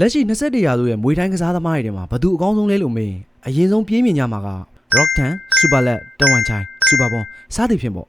လက်ရှိ21ရာစုရဲ့မွေတိုင်းကစားသမားတွေထဲမှာဘသူအကောင်းဆုံးလဲလို့မေးရင်အရင်ဆုံးပြေးမြင်ကြမှာက Rocktan, Superlet, တဝန်ချိုင် Superbon စသည်ဖြင့်ပေါ့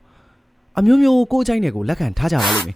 အမျိုးမျိုးကိုယ်ချိုင်းတွေကိုလက်ခံထားကြပါလိမ့်မယ်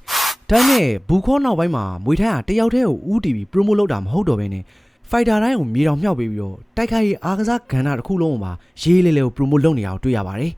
ဒါပေမဲ့ဘူခေါနောက်ပိုင်းမှာမွေတိုင်းကတယောက်တည်းကိုဦးတီပြီး promote လုပ်တာမဟုတ်တော့ဘဲနဲ့ fighter တိုင်းကိုမြေတောင်မြောက်ပေးပြီးတော့တိုက်ခိုက်ရေးအားကစားကဏ္ဍတစ်ခုလုံးကိုပါရေးလေးလေးကို promote လုပ်နေတာကိုတွေ့ရပါတယ်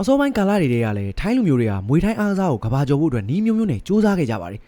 အစောပိုင်းကာလတွေကလည်းထိုင်းလူမျိုးတွေကမွေတိုင်းအားကစားကိုကဘာကျော်ဖို့အတွက်နီးမျိုးမျိုးနဲ့စူးစမ်းခဲ့ကြပါတယ်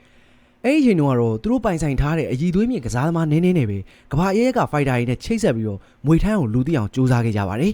အဲ့ဒီအချိန်တုန်းကတော့သူတို့ပိုင်ဆိုင်ထားတဲ့အည်သွေးမြင့်ကစားသမားနည်းနည်းနဲ့ပဲကဘာရဲက fighter တွေနဲ့ချိတ်ဆက်ပြီးတော့မွေတိုင်းကိုလူသိအောင်စူးစမ်းခဲ့ကြပါတယ်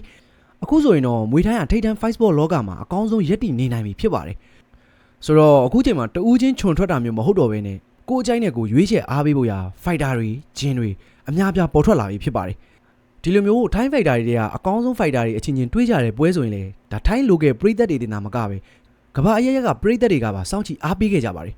အခုဆိုရင်တော့မွေတိုင်းကထိပ်တန်း Facebook လောကမှာအကောင်းဆုံးရက်တည်နေနိုင်ပြီဖြစ်ပါတယ်ဆိုတော့အခုချိန်မှာတဦးချင်းခြုံထွက်တာမျိုးမဟုတ်တော့ဘဲနဲ့ကိုယ်အကြိုက်နဲ့ကိုရွေးချယ်အားပေးဖို့ရာ fighter တွေဂျင်းတွေအများအပြားပေါ်ထွက်လာပြီဖြစ်ပါတယ်ဒီလိုမျိုးထိုင်းဖိုက်တာတွေကအကောင်းဆုံးဖိုက်တာတွေအချင်းချင်းတွေးကြတဲ့ပွဲဆိုရင်လေဒါထိုင်း local ပရိသတ်တွေတင်တာမကပဲကမ္ဘာအရရက်ကပရိသတ်တွေကပါစောင့်ကြည့်အားပေးခဲ့ကြပါတယ်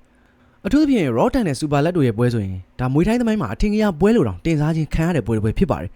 အထူးသဖြင့် Rotten နဲ့ Super Let တို့ရဲ့ပွဲဆိုရင်ဒါမွေထိုင်းသမိုင်းမှာအထင်ကြီးပွဲလို့တောင်တင်စားခြင်းခံရတဲ့ပွဲတစ်ပွဲဖြစ်ပါတယ်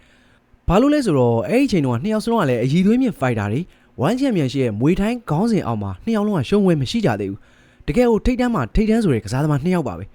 ဘာလို့လဲဆိုတော့အဲ့ဒီအချိန်တုန်းကနှစ်ယောက်စလုံးကလည်းအည်သွေးမြင့်ဖိုက်တာတွေဝမ်းချန်မြန်ရှိရဲ့မွေထိုင်းခေါင်းစဉ်အောက်မှာနှစ်ယောက်လုံးကရှုံးဝဲမရှိကြသေးဘူးတကယ်ကိုထိတ်တန်းမှာထိတ်တန်းဆိုတဲ့ကစားသမားနှစ်ယောက်ပါပဲ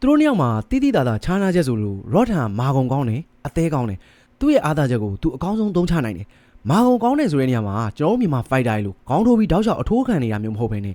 သူတို့နှစ်ယောက်မှာတိတိတသာခြားနာချက်ဆိုလို့ Rotten ကမာကုံကောင်းတယ်အသေးကောင်းတယ်သူ့ရဲ့အားသာချက်ကိုသူအကောင်းဆုံးသုံးချနိုင်တယ်မာကုံကောင်းတယ်ဆိုတဲ့နေရာမှာကျွန်တော်တို့မြန်မာ fighter တွေလို့ခေါင်းထိုးပြီးတောက်လျှောက်အထိုးခံနေတာမျိုးမဟုတ်ဘဲနဲ့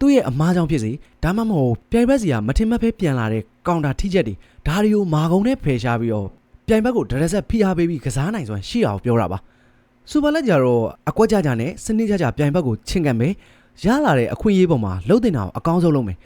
သူ့ရဲ့အမားကြောင့်ဖြစ်စေဒါမှမဟုတ်ပြိုင်ဘက်စီကမထင်မှတ်ဖဲပြန်လာတဲ့ကောင်တာထိချက်တွေဒါတွေကိုမာကုံနဲ့ဖယ်ရှားပြီးတော့ပြိုင်ဘက်ကိုဒရက်ဆက်ဖိအားပေးပြီးကစားနိုင်စွမ်းရှိအောင်ပြောတာပါစူပါလက်ကြတော့အကွက်ကြကြနဲ့စနစ်ကြကြပြိုင်ဘက်ကိုချင်းကန်မယ်ရလာတဲ့အခွင့်အရေးပေါ်မှာလှုပ်တင်တာကိုအကောင်းဆုံးလုပ်မယ်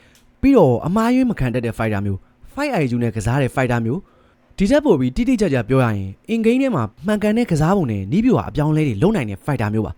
ပြီးတော့အမားရွေးမခံတတ်တဲ့ fighter မျိုး fight IQ နဲ့ကစားတဲ့ fighter မျိုးဒီထက်ပိုပြီးတိတိကျကျပြောရရင်အင်ဂိမ်းထဲမှာမှန်ကန်တဲ့ကစားပုံနဲ့နီးပြူဟာအပြောင်းလဲတွေလုံနိုင်တဲ့ fighter မျိုးပါ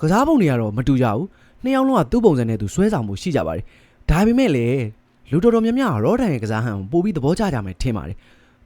ကစားပုံတွေကတော့မတူကြဘူး နှစ်ယောက်လုံးကသူ့ပုံစံနဲ့သူဆွဲဆောင်မှုရှိကြပါတယ်ဒါပေမဲ့လေလူတော်တော်များများရောဒန်ရဲ့ကစားဟန်ကိုပိုပြီးသဘောကျကြမယ်ထင်ပါတယ်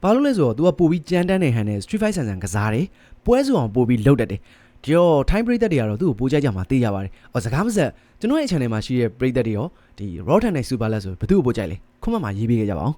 ဘာလို့လဲဆိုတော့ तू ကပိုပြီးကြမ်းတမ်းတဲ့ဟန်နဲ့ Street Fight ဆန်ဆန်ကစားတယ်ပွဲစုအောင်ပိုပြီးလှုပ်တတ်တယ်ဒီတော့ time ပရိသတ်တွေကတော့သူ့ကိုပိုကြိုက်ကြမှာသိရပါတယ်အော်စကားမဆက်ကျွန်တော်ရဲ့ channel မှာရှိတဲ့ပရိသတ်တွေရောဒီ Rotten နဲ့ Super Let ဆိုဘယ်သူ့ကိုပိုကြိုက်လဲခွန်းမမှာရေးပေးခဲ့ကြပါအောင်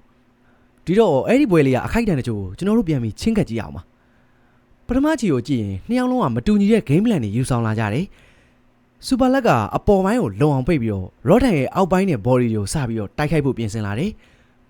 ဒီတော့အဲ့ဒီပွဲလေးကအခိုက်အတန့်တချို့ကိုကျွန်တော်တို့ပြန်ပြီးချင်းကပ်ကြည့်အောင်ပါပထမချီကိုကြည့်ရင်နှစ်ယောက်လုံးကမတူညီတဲ့ game plan တွေယူဆောင်လာကြတယ် စူပါလက်ကအပေါ်ပိုင်းကိုလုံအောင်ပိတ်ပြီးတော့ရော့ဒန်ရဲ့အောက်ပိုင်းနဲ့ body ကိုစပြီးတော့တိုက်ခိုက်ဖို့ပြင်ဆင်လာတယ်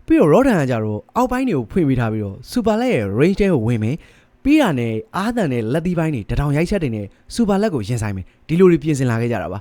ပြီးတော့ရော့ဒန်ကကြတော့အောက်ပိုင်းတွေကိုဖွင့်ပေးထားပြီးတော့စူပါလက်ရဲ့ range ထဲကိုဝင်မယ်ပြီးတာနဲ့အားတန်နဲ့လက်သီးပိုင်းတွေတထောင်ရိုက်ချက်တွေနဲ့စူပါလက်ကိုရင်ဆိုင်မယ်ဒီလိုတွေပြင်ဆင်လာခဲ့ကြတာပါ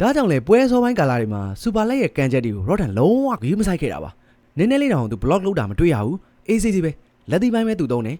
ဒါကြောင့်လေပွဲစောပိုင်းကာလတွေမှာစူပါလက်ရဲ့ကန်ချက်တွေကိုရော့ဒန်လုံးဝဂရုမစိုက်ခဲ့တာပါနည်းနည်းလေးတောင်သူ block လုပ်တာမတွေ့ရဘူးအေးစီစီပဲလက်သီးပိုင်းပဲသူသုံးတယ်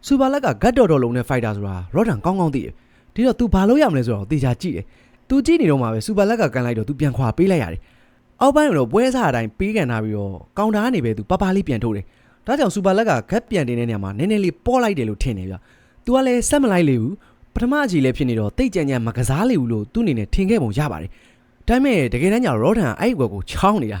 စူပါလက်ကဂတ်တော်တော်လုံးနဲ့ fighter ဆိုတာရော့ဒန်ကောင်းကောင်းသိတယ်ဒီတော့ तू ဘာလို့ရမလဲဆိုတော့တေချာကြည့်တယ် သူကြည့်နေတော့မှပဲစူပါလက်ကကန်လိုက်တော့သူပြန်ခွာပေးလိုက်ရတယ်။အောက်ပိုင်းကတော့ပွဲစားအတိုင်းပေးကန်ထားပြီးတော့ကောင်တာကနေပဲသူပပလေးပြန်ထုတ်တယ်။ဒါကြောင့်စူပါလက်ကဂက်ပြန်တင်တဲ့နေရာမှာနည်းနည်းလေးပေါ်လိုက်တယ်လို့ထင်နေဗျ။ तू ကလည်းဆက်မလိုက်လေဘူး။ပထမအကြီးလည်းဖြစ်နေတော့တိတ်ကြံကြံမကစားလေဘူးလို့သူ့အနေနဲ့ထင်ခဲ့ပုံရပါတယ်။ဒါပေမဲ့တကယ်တမ်းကျရောဒန်အဲ့ဒီဘက်ကိုချောင်းနေတာ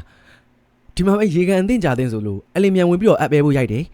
။ဒီမှာပဲရေကန်အသင့်ကြတဲ့ဆိုလို့အလင်မြန်ဝင်ပြီးတော့အပ်ပဲဖို့ရိုက်တယ်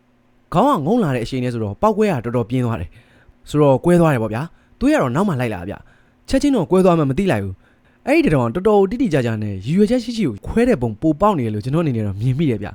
။ခေါင်းကငုံလာတဲ့အချိန်နဲ့ဆိုတော့ပောက်ကွဲကတော်တော်ပြင်းသွားတယ်။ဆိုတော့ကွဲသွားတယ်ပေါ့ဗျာ။သူကတော့နောက်မှလိုက်လာဗျ။ ချက်ချင်းတော့ကွဲသွားမှမသိလိုက်ဘူး။အဲ့ဒီတောင်တော်တော်တိတိကျကျနဲ့ရွရွချက်ရှိရှိကိုခွဲတဲ့ပုံပိုပေါက်နေတယ်လို့ကျွန်တော်အနေနဲ့တော့မြင်မိတယ်ဗျ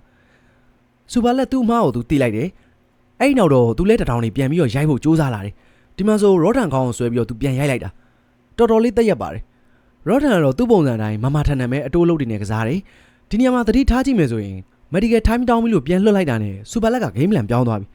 ။စူပါလက်သူ့အမားကိုသူတိလိုက်တယ်။အဲ့ဒီနောက်တော့သူလဲတထောင်နေပြန်ပြီးတော့ရိုက်ဖို့ကြိုးစားလာတယ်။ဒီမှာဆိုရော့ဒန်ခေါင်းကိုဆွဲပြီးတော့သူပြန်ရိုက်လိုက်တာ။တော်တော်လေးတက်ရက်ပါတယ်။ရော့ဒန်ကတော့သူ့ပုံစံတိုင်းမမထန်ထန်ပဲအတိုးလုပ်တင်နေကစားတယ်။ဒီနေရာမှာသတိထားကြည့်မယ်ဆိုရင် medical time တောင်းပြီးလို့ပြန်လွှတ်လိုက်တာနဲ့ super leg က game plan ပြောင်းသွားပြီ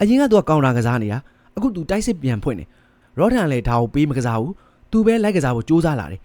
အရင်ကသူကကောင်တာကစားနေတာအခုသူတိုက်စစ်ပြန်ဖွင့်နေရော့ထန်လည်းဒါကိုပေးမကစားဘူး သူပဲလိုက်ကစားဖို့စူးစမ်းလာတယ်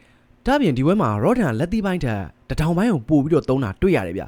ဒါပြင်ဒီဘက်မှာရော့ထန်လက်သီးပိုင်းထက်တထောင်ပိုင်းကိုပို့ပြီးတော့သုံးတာတွေ့ရတယ်ဗျ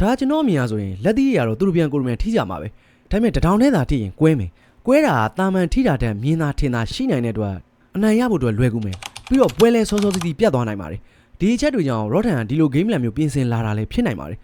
ဒါကျွန်တော်အမြင်အရဆိုရင်လက်သီးတွေကတော့သူတို့ပြန်ကိုလိုမြန်ထိကြမှာပဲဒါပေမဲ့တထောင်နဲ့သာထိရင်ကွဲမယ်ကွဲတာကတာမန်ထိတာတဲ့မြင်သာထင်သာရှိနိုင်တဲ့အတွက်အနိုင်ရဖို့အတွက်လွယ်ကူမယ်ပြီးတော့ပွဲလဲစောစောစီးစီးပြတ်သွားနိုင်ပါတယ်ဒီအချက်တွေကြောင့်ရော့ထန်ကဒီလို game လန်မျိုးပြင်ဆင်လာတာလည်းဖြစ်နိုင်ပါတယ်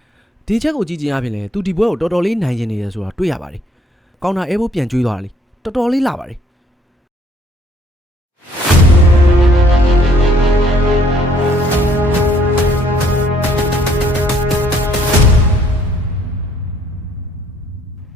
ဒီအချက်ကိုကြည့်ချင်းအပြင်လည်းသူဒီပွဲကိုတော်တော်လေးနိုင်ကျင်နေတယ်ဆိုတာတွေ့ရပါတယ်ကောင်တာအဲဘိုးပြန်ကျွေးသွားတာလေတော်တော်လေးလာပါတယ်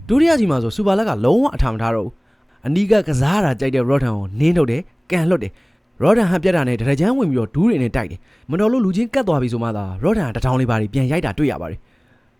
ဒုတိယကြီးမှာဆိုစူပါလက်ကလုံးဝအထာမထားတော့ဘူးအနီးကကစားတာကြိုက်တဲ့ရော့ထန်ကိုနင်းထုတ်တယ်ကန်လွတ်တယ်ရော့ဒန်ဟန်ပြတ်တာနဲ့ဒရကြမ်းဝင်ပြီးတော့ဒူးတွေနဲ့တိုက်တယ်မတော်လို့လူချင်းကတ်သွားပြီဆိုမှသာရော့ဒန်တထောင်လေးပါပြန်ရိုက်တာတွေ့ရပါတယ်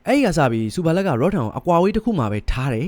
အဲ့ဒီကစားပြီးစူပါလက်ကရော့ဒန်ကိုအကွာဝေးတစ်ခုမှပဲထားတယ်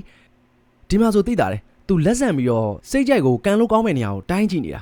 ဒီမှာဆိုသိတာတယ်သူလက်ဆန်ပြီးတော့စိတ်ကြိုက်ကိုကန်လို့ကောင်းမဲ့နေရာကိုတိုင်းကြည့်နေတာ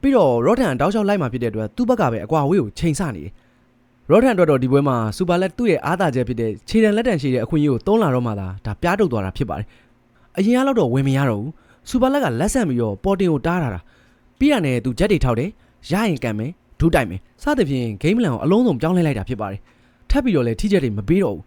ပြီးတော့ရော့ဒန်တောက်လျှောက်လိုက်မှဖြစ်တဲ့အတွက်သူ့ဘက်ကပဲအကွာဝေးကိုချိန်ဆနေတယ် ရော့ထန်အတွက်တော့ဒီပွဲမှာစူပါလက်သူ့ရဲ့အားသာချက်ဖြစ်တဲ့ခြေတံလက်တံရှိတဲ့အခွင့်အရေးကိုသုံးလာတော့မှသာဒါပြားတုတ်သွားတာဖြစ်ပါတယ်အရင်ကတော့ဝင်မရတော့ဘူးစူပါလက်ကလက်ဆန့်ပြီးတော့ပေါ်တင်ကိုတားထားတာပြီးရတယ်သူဂျက်တွေထောက်တယ်ရရင်ကန်မယ်ဒူးတိုက်မယ်စသဖြင့်ဂိမ်းမလန်ကိုအလုံးစုံပြောင်းလဲလိုက်တာဖြစ်ပါတယ်ထပ်ပြီးတော့လည်းထိချက်တွေမပေးတော့ဘူး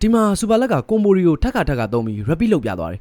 ဒီမှာစူပါလက်ကကွန်ဘိုရီကိုထက်ခါထက်ခါသုံးပြီး rapid လုပ်ပြသွားတယ်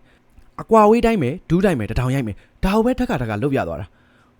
အကွာဝေးတိုင်းမယ်ဒူးတိုက်မယ်တထောင်ရိုက်မယ်ဒါကိုပဲထက်ခါထက်ခါလုပ်ပြသွားတာ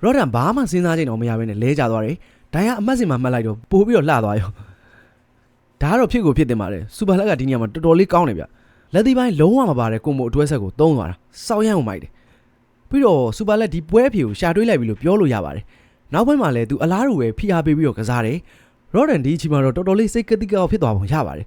ရော့ဒန်ဘာမှစဉ်းစားချိန်တော့မရဘဲနဲ့လဲကျသွားတယ် ဒိုင်ကအမတ်စင်မှာမှတ်လိုက်တော့ပိုးပြီးတော့လှသွားရောဒါကတော့ဖြစ်ကိုဖြစ်တင်ပါတယ်စူပါလက်ကဒီနေရာမှာတော်တော်လေးကောင်းတယ်ဗျလက်သီးပိုင်းလုံးဝမပါတဲ့ကွန်ဘိုအတွဲဆက်ကိုသုံးသွားတာစောက်ရမ်းအောင်မိုက်တယ်ပြီးတော့စူပါလက်ဒီပွဲအဖြေကိုရှာတွေးလိုက်ပြီလို့ပြောလို့ရပါတယ်နောက်ပိုင်းမှာလည်းသူအလားတူပဲဖိအားပေးပြီးတော့ကစားတယ်ရော့ဒန်ဒီအချိန်မှာတော့တော်တော်လေးစိတ်ကတိကောက်ဖြစ်သွားပုံရပါတယ်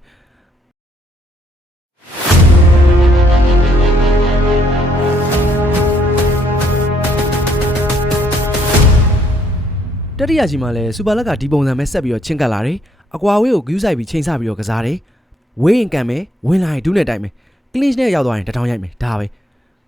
တတိယချိန်မှာလည်းစူပါလက်ကဒီပုံစံပဲဆက်ပြီးတော့ချင်းကပ်လာတယ်အကွာဝေးကိုဂူးဆိုင်ပြီးချိန်ဆပြီးတော့ကစားတယ်ဝေးရင်ကန်မယ်ဝင်လာရင်ဒူးနဲ့တိုက်မယ်ကလင်းနဲ့ရောက်သွားရင်တထောင်ရိုက်မယ်ဒါပဲ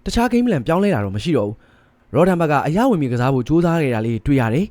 တခြားဂိမ်းမလန်ပြောင်းလဲတာတော့မရှိတော့ဘူးရော်ဒန်ဘက်ကအရဝင်ပြီးကစားဖို့ကြိုးစားခဲ့တာလေးတွေ့ရတယ်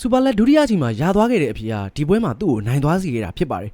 စူပါလက်ဒုတိယချိန်မှာရာသွားခဲ့တဲ့အဖြစ်ကဒီပွဲမှာသူ့ကိုနိုင်သွားစေခဲ့တာဖြစ်ပါတယ်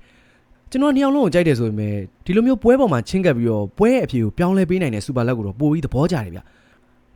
ကျွန်တော်နှစ်ယောက်လုံးကိုကြိုက်တယ်ဆိုပေမဲ့ဒီလိုမျိုးပွဲပေါ်မှာချင်းကပ်ပြီးတော့ပွဲရဲ့အဖြစ်ကိုပြောင်းလဲပေးနိုင်တဲ့စူပါလက်ကိုတော့ပိုပြီးသဘောကျတယ်ဗျ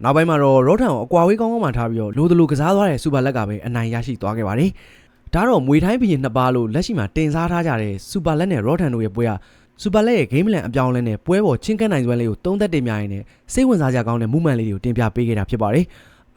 နောက်ပိုင်းမှာတော့ရော့ထန်ကိုအကွာဝေးကောင်းကောင်းမှထားပြီးတော့လိုတလိုကစားသွားတဲ့စူပါလက်ကပဲအနိုင်ရရှိသွားခဲ့ပါတယ်ဒါတော့မွေထိုင်းဘီရင်နှစ်ပါးလို့လက်ရှိမှာတင်စားထားကြတဲ့စူပါလက်နဲ့ရော့ထန်တို့ရဲ့ပွဲကစူပါလက်ရဲ့ဂိမ်းမလန်အပြောင်းအလဲနဲ့ပွဲပေါ်ချင်းကပ်နိုင်စွမ်းလေးကိုသုံးသက်တင်ပြရင်းနဲ့စိတ်ဝင်စားကြကောင်းတဲ့မူမှန်လေးတွေကိုတင်ပြပေးခဲ့တာဖြစ်ပါတယ်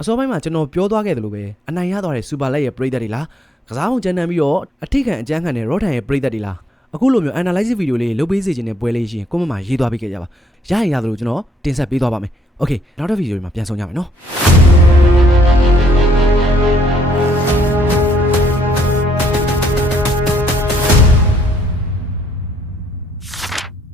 အစောပိုင်းမှာကျွန်တော်ပြောသွားခဲ့သလိုပဲအနိုင်ရသွားတဲ့စူပါလက်ရဲ့ပရိသတ်တွေလားကစားပုံကြမ်းတမ်းပြီးတော့အထိတ်ခံအကြမ်းခံတဲ့ရော့ထန်ရဲ့ပရိသတ်တွေလားအခုလိုမျိုး analysis video လေးလုပ်ပေးစီခြင်းတဲ့ပွဲလေးရှိရင်ကိုမမှာရေးသွားပေးခဲ့ကြပါရရင်ရသလိုကျွန်တော်တင်ဆက်ပေးသွားပါမယ် okay နောက်တဲ့ video တွေမှာပြန်ဆောင်ကြမယ်နော်